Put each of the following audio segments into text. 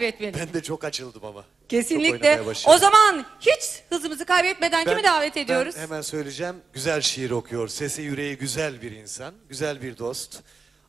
kaybetmeyelim. Ben de çok açıldım ama. Kesinlikle. O zaman hiç hızımızı kaybetmeden kimi davet ediyoruz? Ben hemen söyleyeceğim. Güzel şiir okuyor. Sesi yüreği güzel bir insan. Güzel bir dost.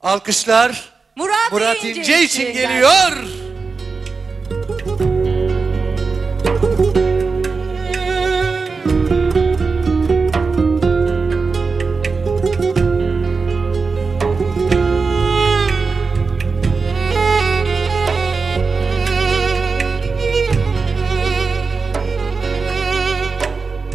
Alkışlar Murat, Murat İnce, İnce için için geliyor.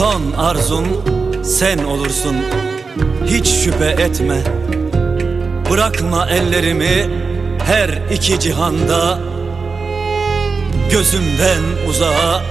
Son arzum sen olursun. Hiç şüphe etme. Bırakma ellerimi her iki cihanda. Gözümden uzağa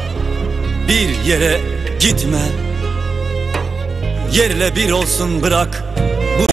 bir yere gitme. Yerle bir olsun bırak. Bu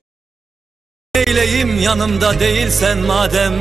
Eyleyim yanımda değilsen madem.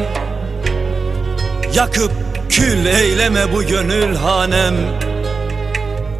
Yakıp kül eyleme bu gönül hanem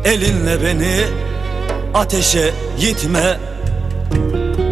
Elinle beni ateşe gitme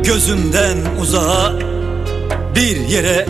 Gözümden uzağa bir yere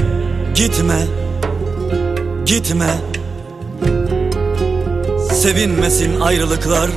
gitme Gitme. Sevinmesin ayrılıklar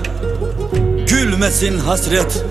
Gülmesin hasret.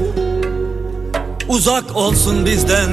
Uzak olsun bizden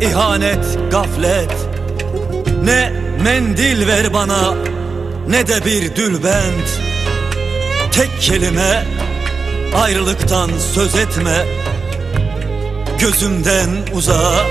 ihanet, gaflet. Ne mendil ver bana ne de bir dülbent Tek kelime ayrılıktan söz etme. Gözümden uzağa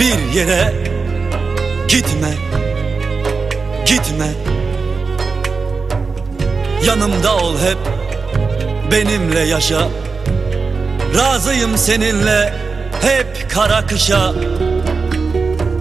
bir yere gitme Gitme. Yanımda ol hep benimle yaşa. Razıyım seninle hep kara kışa.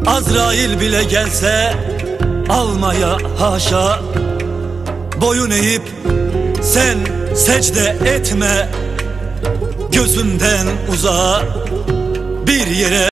Azrail bile gelse almaya haşa. Boyun eğip sen secde etme Gözümden uzağa bir yere.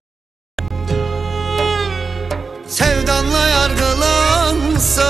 Sevdanla yargılansam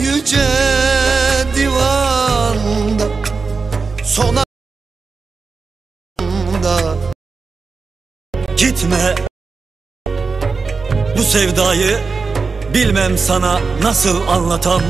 yüce divanda Son anda. Gitme Bu sevdayı bilmem sana nasıl anlatam.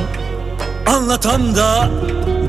Anlatam da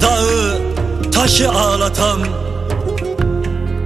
dağı taşı ağlatam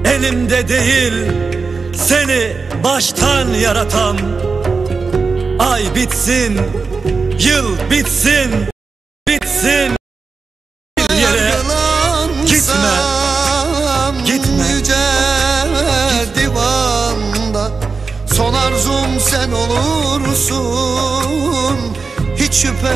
Elimde değil seni baştan yaratam Ay bitsin, yıl bitsin, bitsin. Bir yere Gitme. yüce divanda Son arzum sen olursun. Hiç şüphe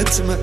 etme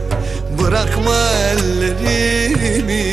Bırakma ellerimi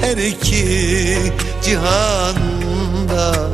her iki cihanda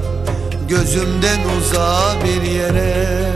Gözümden uzağa bir yere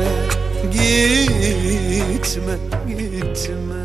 gitme, gitme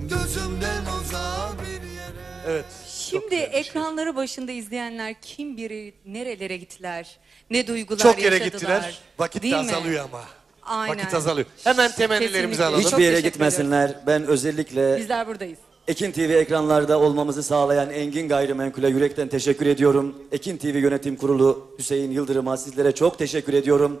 Gözümden uzağa bir yere Evet. Şimdi ekranları başında izleyenler kim biri nerelere gittiler? Ne duygular Çok yere yaşadılar? gittiler. Vakit Değil de mi? azalıyor ama. Aynen. Vakit azalıyor. Hemen temennilerimizi Kesinlikle. alalım. Hiçbir yere teşekkür gitmesinler. Ben özellikle Bizler buradayız. Ekin TV ekranlarda olmamızı sağlayan Engin Gayrimenkul'e yürekten teşekkür ediyorum. Ekin TV Yönetim Kurulu Hüseyin Yıldırım'a sizlere çok teşekkür ediyorum.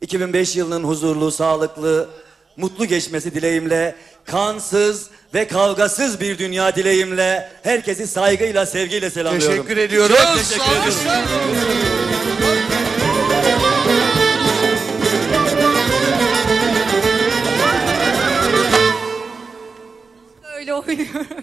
2005 yılının huzurlu, sağlıklı, mutlu geçmesi dileğimle, kansız ve kavgasız bir dünya dileğimle herkesi saygıyla, sevgiyle selamlıyorum. Teşekkür ediyoruz. Çok teşekkür ediyorum.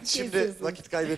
Şimdi vakit kaybetmeyelim.